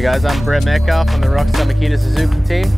Hey guys, I'm Brett Metcalfe on the Rockstar Makita Suzuki team,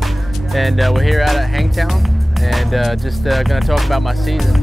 and uh, we're here out at Hangtown, and uh, just uh, going to talk about my season.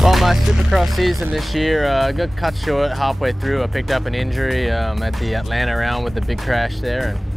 Well, my Supercross season this year uh, got cut short halfway through. I picked up an injury um, at the Atlanta round with the big crash there. And,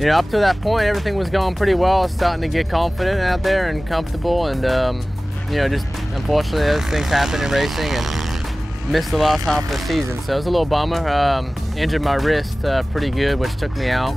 you know, up to that point, everything was going pretty well. I was starting to get confident out there and comfortable. And, um, you know, just unfortunately, those things happen in racing and missed the last half of the season. So it was a little bummer. Um, injured my wrist uh, pretty good, which took me out.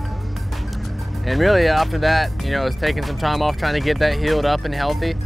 And really after that, you know, I was taking some time off trying to get that healed up and healthy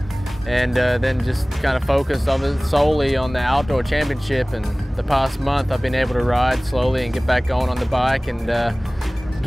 and uh, then just kind of focused on solely on the outdoor championship. And the past month, I've been able to ride slowly and get back going on the bike and uh,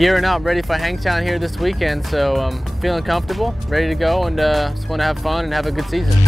gearing up, ready for Hangtown here this weekend. So I'm um, feeling comfortable, ready to go, and uh, just want to have fun and have a good season.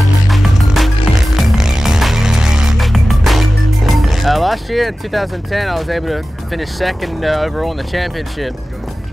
Uh, last year, in 2010, I was able to finish second uh, overall in the championship.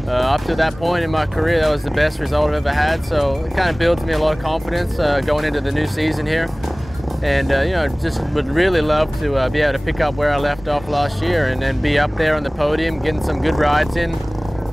Uh, up to that point in my career, that was the best result I've ever had. So it kind of builds me a lot of confidence uh, going into the new season here. And uh, you know, just would really love to be able to pick up where I left off last year and then be up there on the podium, getting some good rides in.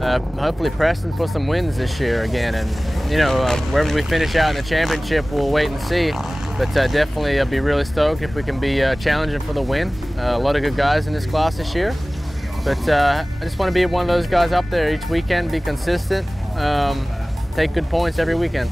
Uh, hopefully Preston for some wins this year again. And you know, uh, wherever we finish out in the championship, we'll wait and see. But definitely, I'll be really stoked if we can be challenging for the win. a lot of good guys in this class this year. But uh, I just want to be one of those guys up there each weekend, be consistent, um, take good points every weekend.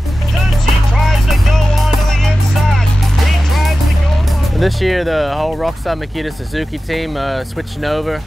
This year, the whole Rockstar Makita Suzuki team uh, switching over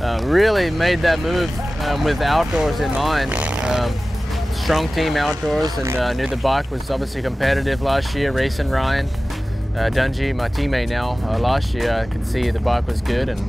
uh, really made that move um, with outdoors in mind. Um, strong team outdoors and uh, knew the bike was obviously competitive last year, racing Ryan. Uh, Dungey, my teammate now, uh, last year I could see the bike was good and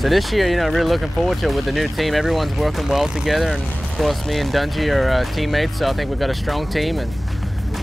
so this year, you know, really looking forward to it with the new team. Everyone's working well together, and of course, me and Dungey are uh, teammates, so I think we've got a strong team, and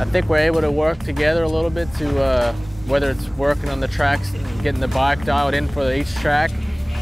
I think we're able to work together a little bit to, uh, whether it's working on the tracks, getting the bike dialed in for each track,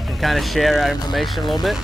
and kind of share our information a little bit.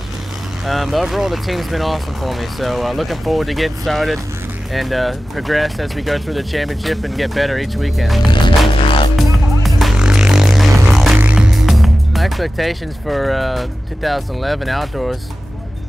Um, but overall, the team's been awesome for me, so uh, looking forward to getting started and uh, progress as we go through the championship and get better each weekend. My expectations for uh, 2011 outdoors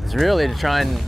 is really to try and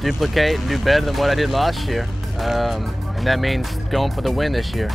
duplicate and do better than what I did last year. Um, and that means going for the win this year.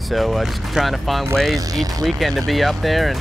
So uh, just trying to find ways each weekend to be up there and,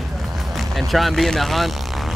and try and be in the hunt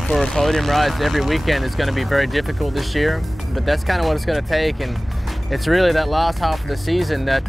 for podium rides every weekend is going to be very difficult this year. But that's kind of what it's going to take. And it's really that last half of the season that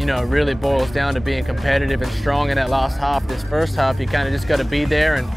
you know, really boils down to being competitive and strong in that last half. This first half, you kind of just got to be there and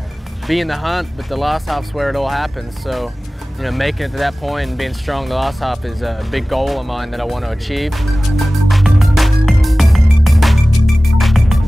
be in the hunt, but the last half's where it all happens. So, you know, making it to that point and being strong the last half is a big goal of mine that I want to achieve.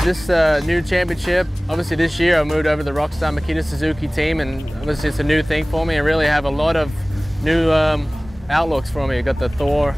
This uh, new championship, obviously this year I moved over to the Rockstar Makita Suzuki team and obviously it's a new thing for me. I really have a lot of new um, outlooks for me. I got the Thor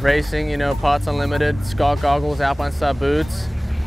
Racing, you know, Parts Unlimited, Scott goggles, Alpinestars boots,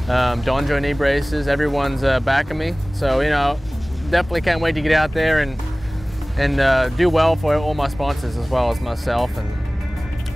um, DonJoy knee braces, everyone's uh, backing me. So, you know, definitely can't wait to get out there and and uh, do well for all my sponsors as well as myself. And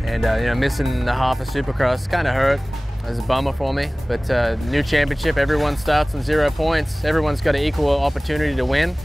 and uh, you know, missing the half of Supercross kind of hurt. It was a bummer for me. But uh, new championship, everyone starts on zero points. Everyone's got an equal opportunity to win.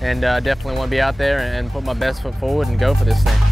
And uh, definitely want to be out there and put my best foot forward and go for this thing.